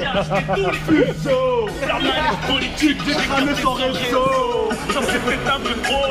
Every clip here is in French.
J'ai tout le. La politique, j'ai son réseau. J'en sais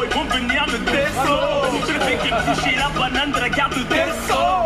ils vont venir me déceau. Je le fais qui la banane de la garde des Sceaux.